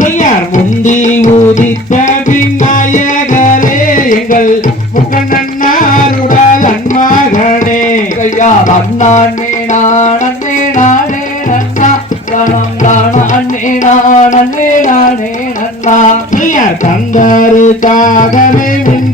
ஐயார் முந்தி ஊதித்த விநாயகரே எங்கள் முக்கண்ணன்னாருடல் அன்மகனே ஐயா நானே நானே நானே நன்னா தானம் தானே நானே நானே நன்னா ஐயார் தந்தருக்காகவே முன்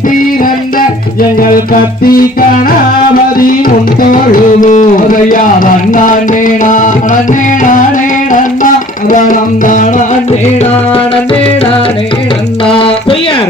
பிறந்த எங்கள் கத்தி கணபதி முன் தொழுவோம் ஐயா நானே நானே நானே நன்னா தானம் தானே நானே நானே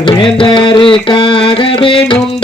வேந்தருக்காகவே முன்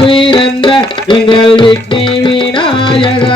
எங்கள் விக்னி விநாயக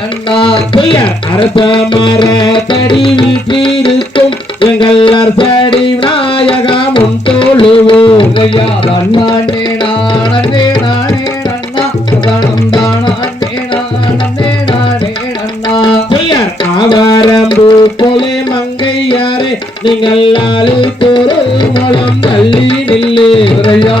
ஐயார் அரச மரத்தடி வீற்றிருக்கும் எங்கள் அரசடி விநாயக முன் தொழுவோம். ஐயா நானே நானே நானே நன்னா. தானம் தானே நானே நானே நன்னா. ஐயார் ஆவாரம்பு போலே மங்கையாரே நீங்கள் ஆளு பொருள் மூலம் தள்ளி நில்லு. ஐயா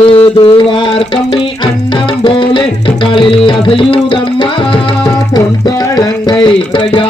ஆடுதுவார் கம்மி அண்ணம் போலே காலில் அசையுதம்மா. பொன் பழங்கை பிரஜா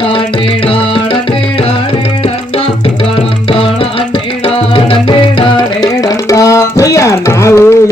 நானே நானே நானே நன்னா தானம் தானே நானே நானே நன்னா ஐயார்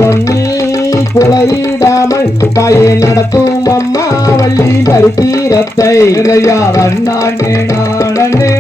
ஒன்னி நடத்தும் அம்மா வள்ளி பருத்தீரத்தை ஐயா நானே நானே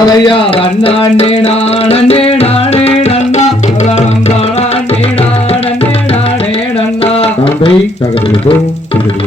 நன்னா அதையா நானே நானே நானே நன்னா. தானம் தானே நானே நானே நன்னா. தந்தை தகவல்களும்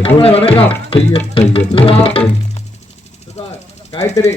அவளை வணக்கம். செய்ய செய்ய காயத்ரி.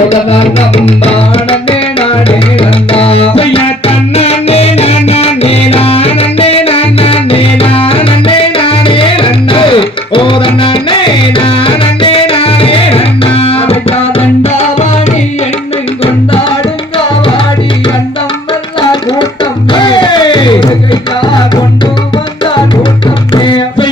ஓதனம் தானே நானே நன்னா.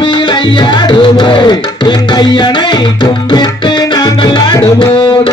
விளையாடுவோம் எங்கையனை கும்பிட்டு நாங்கள் ஆடுவோம்.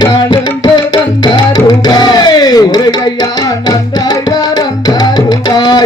நானும் தந்தாருவாய் ஒரு கையா தந்தாருவாய்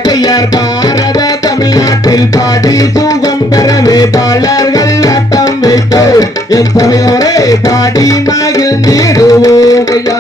பெயர் பாரத தமிழ்நாட்டில் பாடி சுகம் பெறவே பாலர்கள் ஆட்டம் வைத்து என் சமையோரே பாடி மகிழ்ந்திடுவோம் கையா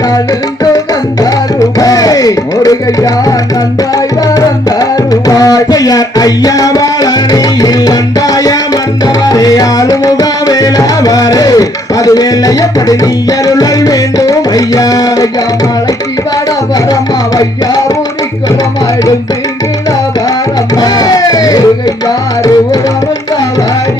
நலுந்து கந்தாருவாய் முருகையா நன்றாய் வரந்தாருவாய் பெயர் ஐயா வாழனியில் அன்பாய வந்தவரே ஆளுமுக வேளாவரே அது வேலையப்படி நீ அருளல் வேண்டும் ஐயா ஐயா மலைக்கு வட வரமா ஊரி குளமாயிடும்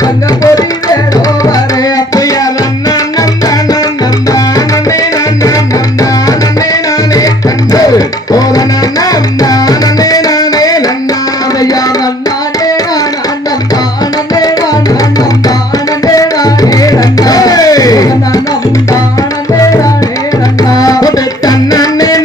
தங்க பொறி வேடோவரே அப்பையா நன்னா நன்னா நன்னா நன்னே நன்னா நன்னா நன்னே நானே கண்டு போத நன்னா நன்னே நானே நன்னா ஐயா நன்னானே நன்னா நன்னே நன்னா நன்னா நன்னே நானே நன்னா நன்னா நன்னே நானே நன்னா தன்னே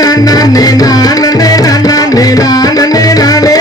நன்னா நே நானே நன்னா நே நானே நானே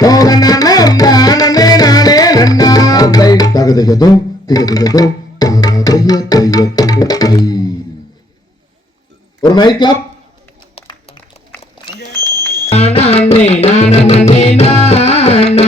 போத நன்னா தகதகதோ திகதிகதோ தாராதைய தைய தை ஒரு மைக் கிளப் நானே நானே நானா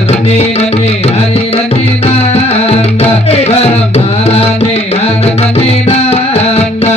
நன்னே நன்னே ஹரி நன்னே நானா வரம் நானே ஹரி நன்னே நானா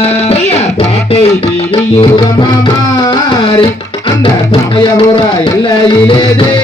பாட்டை திரியுகமா மாறி அந்த சமயபுர எல்லையிலே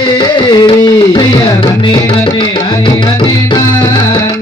தேவி. ஜெய நன்னே நன்னே ஹரி நன்னே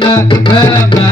நான்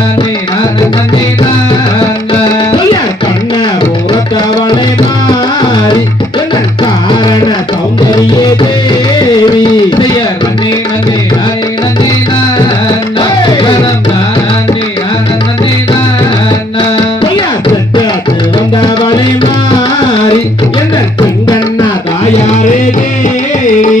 தாயாரே தேவி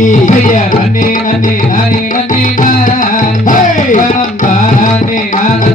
நன்னே நன்னே நானா நானே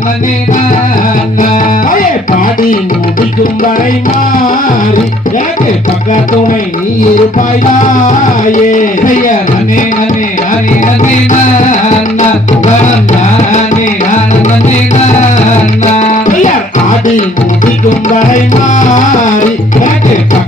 நன்னே நானா அயே பாடி முடிக்கும் வரை மாறி எனக்கு பக்கத்துணை நீ இருப்பாயே ஐயா நன்னே நன்னே ஹரி நன்னே நானா வரம் நானே ஹரி நன்னே நானா ஐயர் ஆடி முடிக்கும் வரை மாறி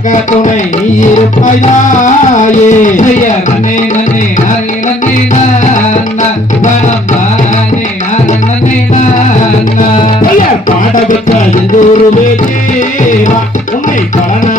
எனக்கு பக்கத்துணை நீ இருப்பாயே ஐயா நன்னே நன்னே ஹரி நன்னே நானா வரம் நானே ஹரி நன்னே நானா ஐயர் பாடகத்த எந்தூருவே தேவா உன்னை பல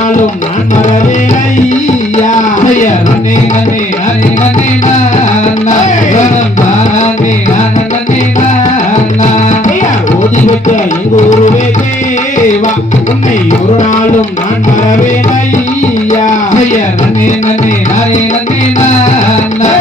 ஐயா நன்னே நன்னே ஹரி நன்னே நானா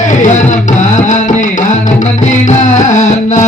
நன்னே நானா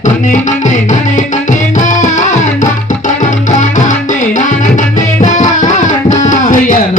நன்னே நன்னே நன்னே நன்னே நானா தனம் தானே நான நன்னே நானா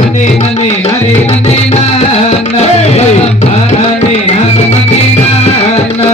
நன்னே நன்னே ஹரி நன்னே நானா நன்னே நானா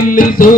ನಿಲ್ಲಿಸು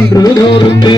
ஒன்று குன்று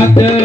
ஆதி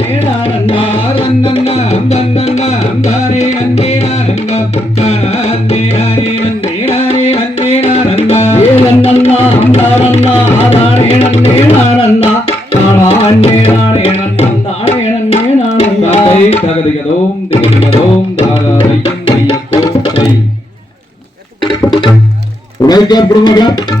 Bermagat, bermagat.